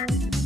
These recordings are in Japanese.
何?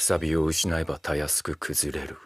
くさびを失えばたやすく崩れる。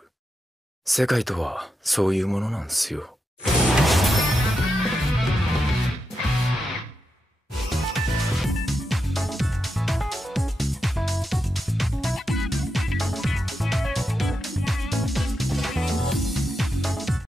世界とはそういうものなんすよ。